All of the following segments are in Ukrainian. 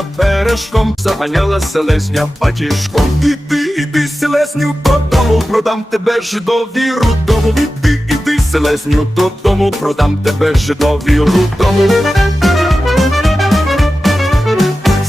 батюшком, заганяла селезня батюшком. Іди, іди, селезню, додому, продам тебе жидові рудому. Іди, іди, селезню, додому, продам тебе жидові рудому.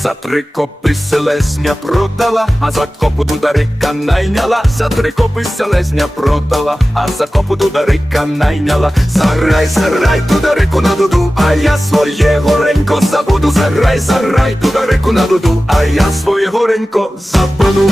За три копи селезня продала, а за копу дударика найняла, за три копи селезня продала, а за копу дударика найняла. Зарай, зарай, дударику на дуду, а я своє горенько забуду. Зарай, зарай, дударику на дуду, а я своє горенько забуду.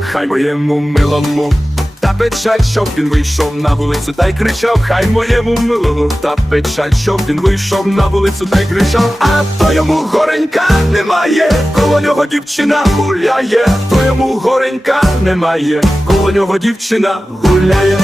Хай моєму милому та печаль, щоб він вийшов на вулицю та й кричав, хай моєму милому та печаль, щоб він вийшов на вулицю та й кричав, а то йому горенька немає, коло нього дівчина гуляє, то йому горенька немає, коло нього дівчина гуляє.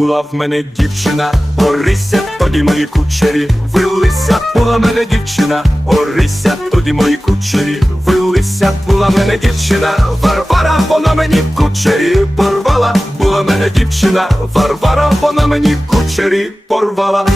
Була в мене дівчина, Орися, тоді мої кучері. Вилися, була в мене дівчина, Орися, тоді мої кучері. Вилися, була в мене дівчина, Варвара, вона мені кучері. Порвала, була в мене дівчина, Варвара, вона мені кучері. Порвала.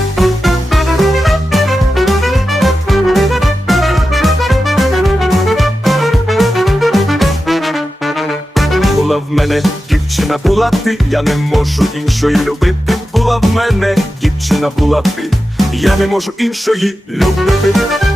Дівчина була ти, я не можу іншої любити. Була в мене дівчина була ти, я не можу іншої любити.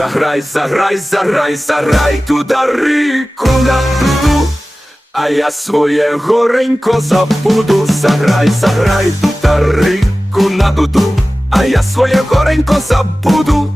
Заграй, заграй, заграй, заграй туди куди туду, а я своє горенько забуду. Заграй, заграй туди на дуду, а я своє горенько забуду,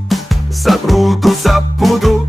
забуду, забуду.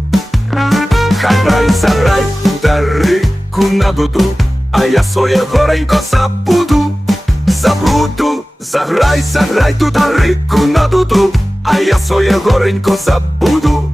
Хай грай, заграй туди на дуду, а я своє горенько забуду, забуду, заграй, заграй туди на дуду, а я своє горенько забуду,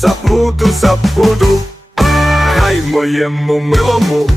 забуду, забуду. Хай моєму милому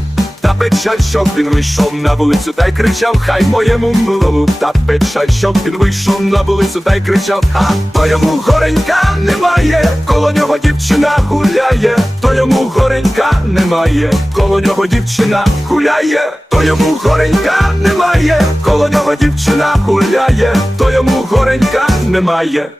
та печаль, щоб він вийшов на вулицю та й кричав, хай моєму милому та печаль, щоб він вийшов на вулицю та й кричав, а то йому горенька немає, коло нього дівчина гуляє, то йому горенька немає, коло нього дівчина гуляє, то йому горенька немає, коло нього дівчина гуляє, то йому горенька немає.